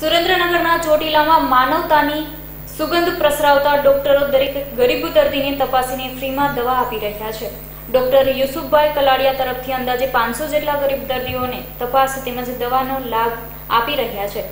સુરેન્દ્રનગરના ચોટીલામાં માનવતાની સુગંધ પ્રસરાવતા ડોક્ટરો દરેક ગરીબ દર્દીને તપાસીને ફ્રીમાં દવા આપી રહ્યા છે. ડોક્ટર યુસુફભાઈ કલાડિયા તરફથી અંદાજે પાંચસો જેટલા ગરીબ દર્દીઓને તપાસ તેમજ દવાનો લાભ આપી રહ્યા છે.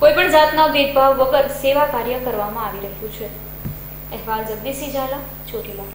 કોઈપણ જાતના ભેદભાવ વગર સેવા કાર્ય કરવામાં આવી રહ્યું છે. અહેવાલ જગદીશસિંહ ઝાલા, ચોટીલા.